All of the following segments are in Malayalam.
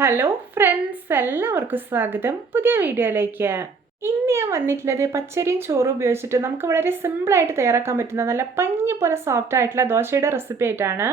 ഹലോ ഫ്രണ്ട്സ് എല്ലാവർക്കും സ്വാഗതം. പുതിയ വീഡിയോയിലേക്ക്. ഇന്ന് ഞാൻ വന്നിട്ടുള്ളത് പച്ചരിയും ചോറും ഉപയോഗിച്ചിട്ട് നമുക്ക് വളരെ സിമ്പിളായിട്ട് തയ്യാറാക്കാൻ പറ്റുന്ന നല്ല പഞ്ഞി പോലെ സോഫ്റ്റ് ആയിട്ടുള്ള ദോശയുടെ റെസിപ്പി ആയിട്ടാണ്.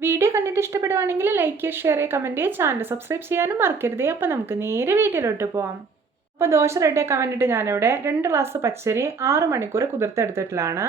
വീഡിയോ കണ്ടിട്ട് ഇഷ്ടപ്പെടുവാണെങ്കിൽ ലൈക്ക് ചെയ്യുക ഷെയർ ചെയ്യുക. കമന്റ് ചെയ്യുക ചാനൽ സബ്സ്ക്രൈബ് ചെയ്യാനും മറക്കരുത്. അപ്പോൾ നമുക്ക് നേരെ വീഡിയോയിലോട്ട് പോവാം. അപ്പോൾ ദോശ റെഡിയാക്കാൻ വേണ്ടിയിട്ട് ഞാനിവിടെ രണ്ട് ഗ്ലാസ് പച്ചരി ആറ് മണിക്കൂർ കുതിർത്തെടുത്തിട്ടുള്ളതാണ്.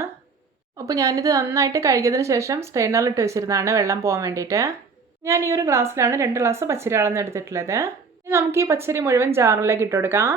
അപ്പോൾ ഞാനിത് നന്നായിട്ട് കഴുകിയതിന് ശേഷം സ്ട്രെയിനറിലിട്ട് വെച്ചിരുന്നതാണ് വെള്ളം പോകാൻ വേണ്ടിയിട്ട്. ഞാൻ ഈ ഒരു ഗ്ലാസ്സിലാണ് രണ്ട് ഗ്ലാസ് പച്ചരി അളന്ന് എടുത്തിട്ടുള്ളത് നമുക്ക് ഈ പച്ചരി മുഴുവൻ ജാറിലേക്ക് ഇട്ട് കൊടുക്കാം.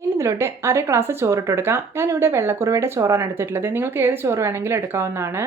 ഇനി ഇതിലോട്ട് അര ഗ്ലാസ് ചോറ് കൊടുക്കാം. ഞാനിവിടെ വെള്ളക്കുറവയുടെ ചോറാണ് എടുത്തിട്ടുള്ളത്. നിങ്ങൾക്ക് ഏത് ചോറ് വേണമെങ്കിലും എടുക്കാവുന്നതാണ്.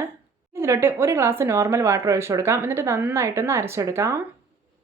ഇതിലോട്ട് ഒരു ഗ്ലാസ് നോർമൽ വാട്ടർ ഒഴിച്ചു കൊടുക്കാം. എന്നിട്ട് നന്നായിട്ടൊന്ന് അരച്ചെടുക്കാം.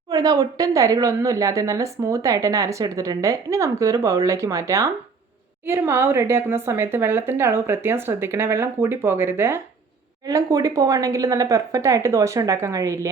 ഇപ്പോൾ ഒട്ടും തരികളൊന്നും ഇല്ലാതെ നല്ല സ്മൂത്ത് ആയിട്ട് തന്നെ അരച്ചെടുത്തിട്ടുണ്ട്. ഇനി നമുക്കിതൊരു ബൗളിലേക്ക് മാറ്റാം. ഈ ഒരു മാവ് റെഡിയാക്കുന്ന സമയത്ത് വെള്ളത്തിന്റെ അളവ് പ്രത്യേകം ശ്രദ്ധിക്കണം. വെള്ളം കൂടി പോകരുത്. വെള്ളം കൂടി പോവുകയാണെങ്കിൽ നല്ല പെർഫെക്റ്റ് ആയിട്ട് ദോശ ഉണ്ടാക്കാൻ കഴിയില്ല.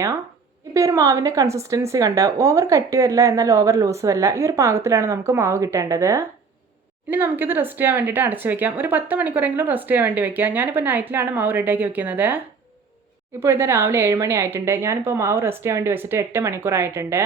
ഇപ്പോൾ ഈ ഒരു മാവിന്റെ കൺസിസ്റ്റൻസി കണ്ട ഓവർ കട്ടി വരില്ല എന്നാൽ ഓവർ ലൂസ് വരില്ല ഈ ഒരു പാകത്തിലാണ് നമുക്ക് മാവ് കിട്ടേണ്ടത്. ഇനി നമുക്കിത് റെസ്റ്റ് ചെയ്യാൻ വേണ്ടിയിട്ട് അടച്ചു വെക്കാം. ഒരു പത്ത് മണിക്കൂറെങ്കിലും റെസ്റ്റ് ചെയ്യാൻ വേണ്ടി വെക്കാം. ഞാനിപ്പോൾ നൈറ്റിലാണ് മാവ് റെഡിയാക്കി വെക്കുന്നത്. ഇപ്പോൾ ഇതാ രാവിലെ ഏഴ് മണി ആയിട്ടുണ്ട്. ഞാനിപ്പോൾ മാവ് റെസ്റ്റ് ചെയ്യാൻ വേണ്ടി വെച്ചിട്ട് എട്ട് മണിക്കൂറായിട്ടുണ്ട്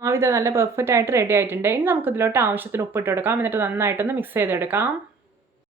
മാവ് ഇത് നല്ല പെർഫെക്റ്റ് ആയിട്ട് റെഡി ആയിട്ടുണ്ട്. ഇനി നമുക്ക് ഇതിലോട്ട് ആവശ്യത്തിന് ഉപ്പിട്ട് കൊടുക്കാം. എന്നിട്ട് നന്നായിട്ടൊന്ന് മിക്സ് ചെയ്തെടുക്കാം.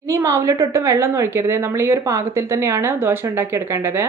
ഇനി മാവിലോട്ടൊട്ടും വെള്ളം ഒഴിക്കരുത്. നമ്മൾ ഈ ഒരു പാകത്തിൽ തന്നെയാണ് ദോശ ഉണ്ടാക്കിയെടുക്കേണ്ടത്.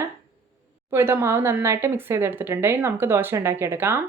ഇപ്പോഴത്തെ മാവ് നന്നായിട്ട് മിക്സ് ചെയ്തെടുത്തിട്ടുണ്ട്. ഇനി നമുക്ക് ദോശ ഉണ്ടാക്കിയെടുക്കാം.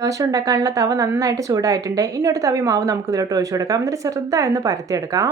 ദോശ ഉണ്ടാക്കാനുള്ള തവ നന്നായിട്ട് ചൂടായിട്ടുണ്ട്. ഇനി ഒരു തവി മാവ് നമുക്ക് ഇതിലോട്ട് ഒഴിച്ചു കൊടുക്കാം. എന്നിട്ട് ചെറുതായി ഒന്ന് പരത്തിയെടുക്കാം.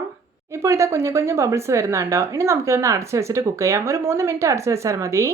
ഇപ്പോഴത്തെ കുഞ്ഞു കുഞ്ഞു ബബിൾസ് വരുന്നുണ്ടോ? ഇനി നമുക്കിതൊന്ന് അടച്ചു വെച്ചിട്ട് കുക്ക് ചെയ്യാം. ഒരു മൂന്ന് മിനിറ്റ് അടച്ചു വെച്ചാൽ മതി.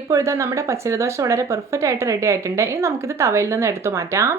ഇപ്പോഴത്തെ നമ്മുടെ പച്ചരി ദോശ വളരെ പെർഫെക്റ്റ് ആയിട്ട് റെഡി ആയിട്ടുണ്ട്. ഇനി നമുക്കിത് തവയിൽ നിന്ന് എടുത്തു മാറ്റാം.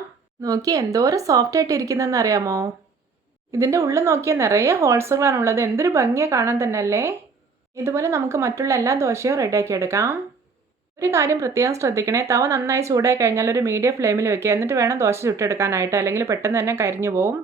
നോക്കി എന്തോരം സോഫ്റ്റ് ആയിട്ട് ഇരിക്കുന്നതെന്ന് അറിയാമോ? ഇതിന്റെ ഉള്ളിൽ നോക്കിയാൽ നിറയെ ഹോൾസുകളാണുള്ളത് എന്തൊരു ഭംഗിയെ കാണാൻ തന്നെ അല്ലേ ഇതുപോലെ നമുക്ക് മറ്റുള്ള എല്ലാ ദോശയും റെഡിയാക്കി എടുക്കാം. ഒരു കാര്യം പ്രത്യേകം ശ്രദ്ധിക്കണേ. തവ നന്നായി ചൂടായി കഴിഞ്ഞാൽ ഒരു മീഡിയം ഫ്ലെയിമിൽ വെക്കുക. എന്നിട്ട് വേണം ദോശ ചുട്ടെടുക്കാനായിട്ട്. അല്ലെങ്കിൽ പെട്ടെന്ന് തന്നെ കരിഞ്ഞു പോവും.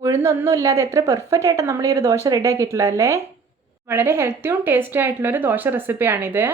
ഉഴുന്നൊന്നും ഇല്ലാതെ എത്ര പെർഫെക്റ്റ് ആയിട്ട് നമ്മൾ ഈ ഒരു ദോശ റെഡിയാക്കിയിട്ടുള്ളതല്ലേ വളരെ ഹെൽത്തിയും ടേസ്റ്റി ആയിട്ടുള്ള ഒരു ദോശ റെസിപ്പിയാണിത്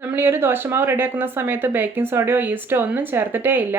നമ്മൾ ഈ ഒരു ദോശമാവ് റെഡിയാക്കുന്ന സമയത്ത് ബേക്കിംഗ് സോഡയോ ഈസ്റ്റോ ഒന്നും ചേർത്തിട്ടേ ഇല്ല.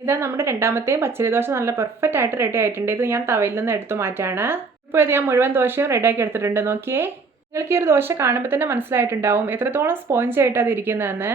ഇതാ നമ്മുടെ രണ്ടാമത്തെയും പച്ചരി ദോശ നല്ല പെർഫെക്റ്റ് ആയിട്ട് റെഡി ആയിട്ടുണ്ട്. ഇത് ഞാൻ തവയിൽ നിന്ന് എടുത്തു മാറ്റാണ്. ഇപ്പോൾ ഇത് ഞാൻ മുഴുവൻ ദോശയും റെഡിയാക്കി എടുത്തിട്ടുണ്ട്. നോക്കിയേ. നിങ്ങൾക്ക് ഈ ഒരു ദോശ കാണുമ്പോൾ തന്നെ മനസ്സിലായിട്ടുണ്ടാവും എത്രത്തോളം സ്പോഞ്ച് ആയിട്ട് ഇരിക്കുന്നതെന്ന്.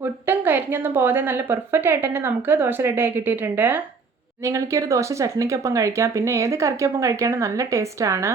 ഒട്ടും കരിഞ്ഞൊന്നും പോകാതെ നല്ല പെർഫെക്റ്റ് ആയിട്ട് തന്നെ നമുക്ക് ദോശ റെഡിയായി കിട്ടിയിട്ടുണ്ട്. നിങ്ങൾക്ക് ഒരു ദോശ ചട്നിക്കൊപ്പം കഴിക്കാം. പിന്നെ ഏത് കറിക്കൊപ്പം കഴിക്കാനും നല്ല ടേസ്റ്റാണ്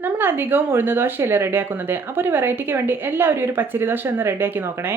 നമ്മൾ അധികവും ഉഴുന്ന ദോശയല്ലേ റെഡിയാക്കുന്നത് അപ്പോൾ ഒരു വെറൈറ്റിക്ക് വേണ്ടി എല്ലാവരും ഒരു പച്ചരി ദോശ ഒന്ന് റെഡിയാക്കി നോക്കണേ.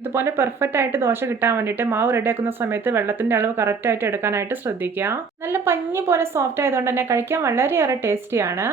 ഇതുപോലെ പെർഫെക്റ്റ് ആയിട്ട് ദോശ കിട്ടാൻ വേണ്ടിയിട്ട് മാവ് റെഡിയാക്കുന്ന സമയത്ത് വെള്ളത്തിന്റെ അളവ് കറക്റ്റായിട്ട് എടുക്കാനായിട്ട് ശ്രദ്ധിക്കുക. നല്ല പഞ്ഞി പോലെ സോഫ്റ്റ് ആയതുകൊണ്ട് തന്നെ കഴിക്കാൻ വളരെയേറെ ടേസ്റ്റിയാണ്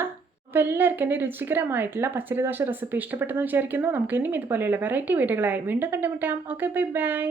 അപ്പോൾ എല്ലാവർക്കും എന്റെ രുചികരമായിട്ടുള്ള പച്ചരി ദോശ റെസിപ്പി ഇഷ്ടപ്പെട്ടെന്ന് വിചാരിക്കുന്നു. നമുക്ക് ഇനിയും ഇതുപോലെയുള്ള വെറൈറ്റി വീഡിയോകളായി വീണ്ടും കണ്ടുമുട്ടാം. Okay bye bye.